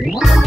What?